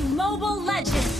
to Mobile Legends!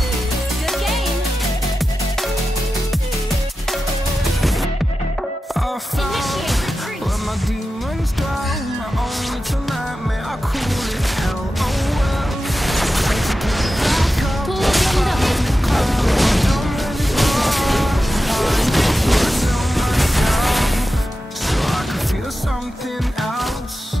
something else.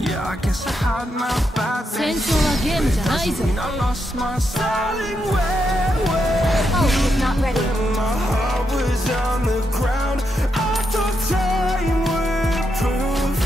Yeah, I guess I had my bad days. Doesn't mean I lost my styling where, where Oh, he's not ready. my heart was on the ground? I thought time would prove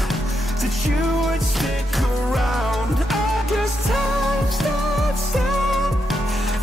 That you would stick around. I guess time stood still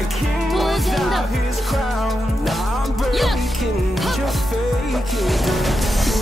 A king without his crown. Now I'm breaking, yes. just faking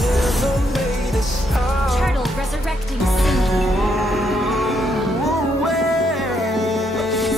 Never Turtle resurrecting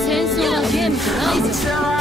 Sensual Gem Rising.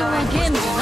again.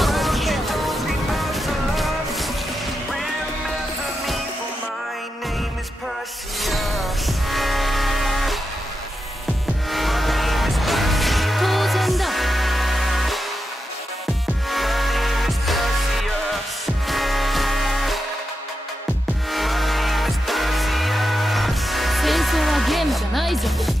friends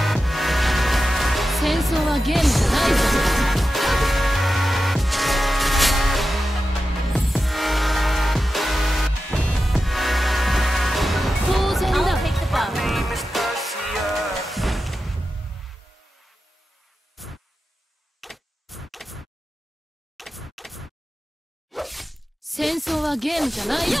戦争はゲームじゃない。や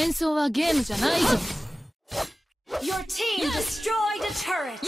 戦争はゲームじゃないぞ Your team destroyed a turret!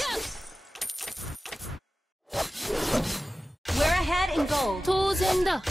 We're ahead in gold! 当然だ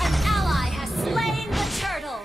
An ally has slain the turtle!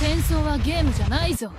戦争はゲームじゃないぞ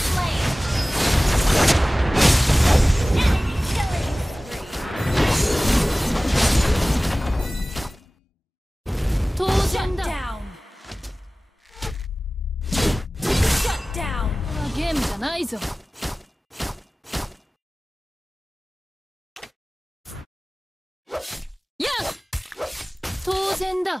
戦だ。や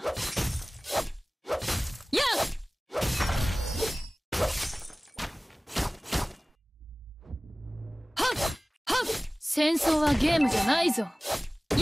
戦争はゲームじゃないぞ。やっ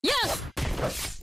やっ。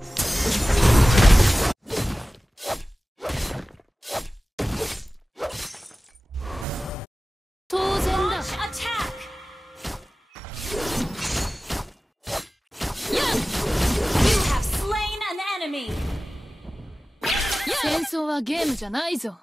はゲームじゃないぞ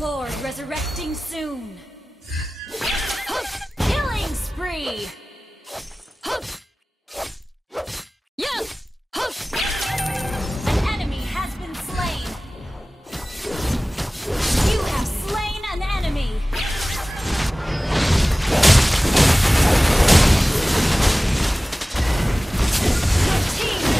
Lord resurrecting soon! Killing spree!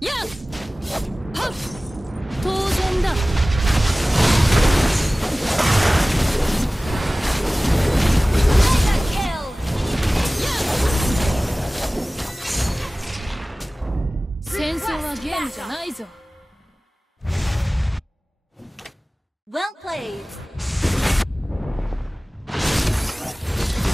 やっはっ当然だ戦争はゲームじゃないぞ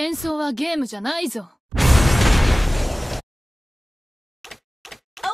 戦争はゲームじゃないぞ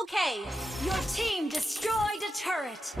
Okay, your team destroyed a turret.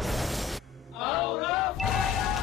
Aura fire!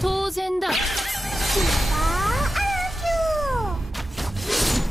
当然だ。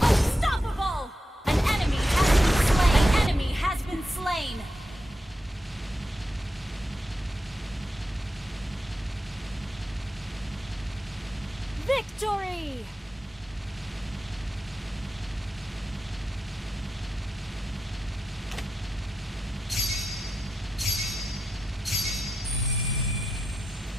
Unstoppable! An enemy has been slain. Enemy has been slain. Victory!